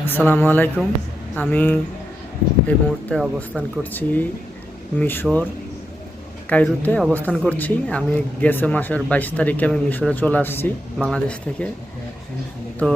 আসসালামু আলাইকুম। আমি এই মুহূর্তে অবস্থান করছি মিশর কায়রোতে অবস্থান করছি। আমি গেছে মাসের বাইশ তারিখে আমি মিশরে চলে আসছি বাংলাদেশ থেকে। তো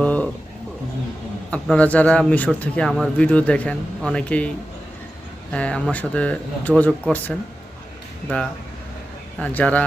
আপনারা যারা মিশর থেকে আমার ভিডিও দেখেন, অনেকেই আমার সাথে যোগাযোগ করছেন বা যারা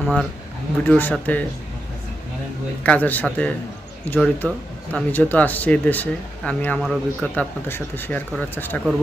আমার ভিডিওর সাথে, কাজের সাথে জড়িত। আমি যেহেতু আসছি এই দেশে, আমি আমার অভিজ্ঞতা আপনাদের সাথে শেয়ার করার চেষ্টা করব।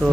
তো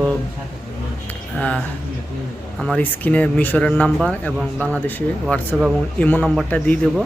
আমার স্ক্রিনে মিশরের নাম্বার এবং বাংলাদেশে হোয়াটসঅ্যাপ এবং ইমো নাম্বারটা দিয়ে দেবো।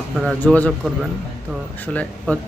আপনারা যোগাযোগ করবেন। তো আসলে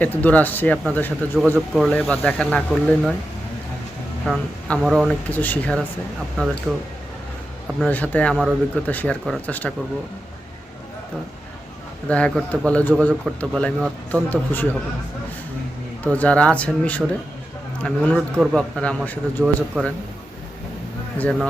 এত দূর আসছি আপনাদের সাথে যোগাযোগ করলে বা দেখা না করলেই নয়। কারণ আমারও অনেক কিছু শেখার আছে। আপনাদেরকেও, আপনাদের সাথে আমার অভিজ্ঞতা শেয়ার করার চেষ্টা করব। তো দেখা করতে পারলে, যোগাযোগ করতে পারলে আমি অত্যন্ত খুশি হব। তো যারা আছেন মিশরে, আমি অনুরোধ করব আপনারা আমার সাথে যোগাযোগ করেন, যেন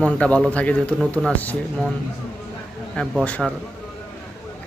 মনটা ভালো থাকে। যেহেতু নতুন আসছি, মন বসার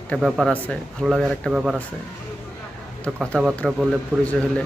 একটা ব্যাপার আছে, ভালো লাগার একটা ব্যাপার আছে। তো কথাবার্তা বললে পরিচয় হলে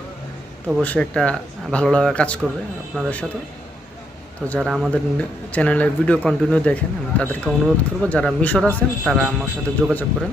তো অবশ্যই একটা ভালো লাগা কাজ করবে আপনাদের সাথে। তো যারা আমাদের চ্যানেলের ভিডিও কন্টিনিউ দেখেন, আমি তাদেরকে অনুরোধ করব, যারা মিশর আছেন, তারা আমার সাথে যোগাযোগ করেন।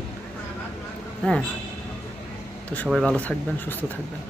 হ্যাঁ? তো সবাই ভালো থাকবেন, সুস্থ থাকবেন।